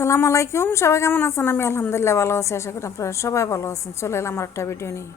সালাম আলাইকুম। সবাই কেমন আছেন? আমি আলহামদুলিল্লাহ ভালো আছি। আশা করি আপনারা সবাই ভালো আছেন। চলে এলাম আর একটা ভিডিও নিয়ে।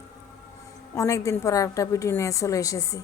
অনেক দিন পর আর একটা ভিডিও নিয়ে চলে এসেছি।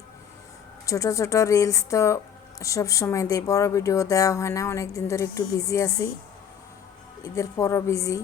ছোট ছোট রিলস তো সব সময় দিই। বড় ভিডিও দেওয়া হয় না। অনেক দিন ধরে একটু বিজি আছি। ঈদের পরও বিজি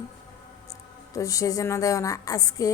তো সেই জন্য দেওয়া না। আজকে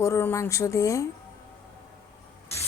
গরুর মাংস দিয়ে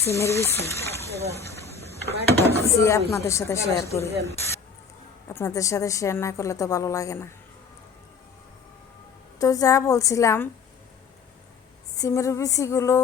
সিমের ভাবছি আপনাদের সাথে শেয়ার করি। আপনাদের সাথে শেয়ার না করলে তো ভালো লাগে না। তো যা বলছিলাম, সিমের বিচিগুলো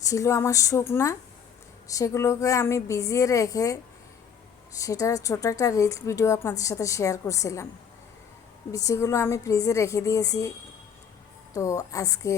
ছিল আমার শুকনা, সেগুলোকে আমি ভিজিয়ে রেখে সেটা ছোট একটা রিল ভিডিও আপনাদের সাথে শেয়ার করছিলাম। বিচিগুলো আমি ফ্রিজে রেখে দিয়েছি। তো আজকে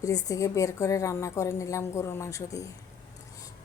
ফ্রিজ থেকে বের করে রান্না করে নিলাম গরুর মাংস দিয়ে।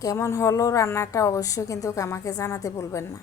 কেমন হলো রান্নাটা অবশ্যই কিন্তু আমাকে জানাতে বলবেন না।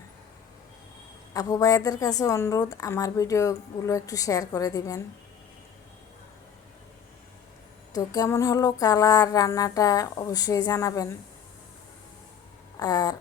আপু ভাইয়াদের কাছে অনুরোধ, আমার ভিডিওগুলো একটু শেয়ার করে দিবেন। তো কেমন হলো কালার, রান্নাটা অবশ্যই জানাবেন। আর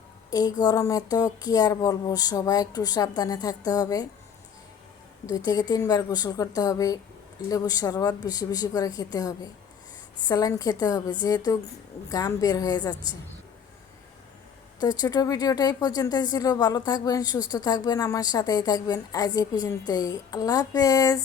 এই গরমে তো কী আর বলব, সবাই একটু সাবধানে থাকতে হবে। দুই থেকে তিনবার গোসল করতে হবে লেবুর শরবত বেশি বেশি করে খেতে হবে। স্যালাইন খেতে হবে, যেহেতু গাম বের হয়ে যাচ্ছে। তো ছোট ভিডিওটা এই পর্যন্তই ছিল। ভালো থাকবেন, সুস্থ থাকবেন, আমার সাথেই থাকবেন। আজ এই পর্যন্তই। আল্লাহ হাফেজ।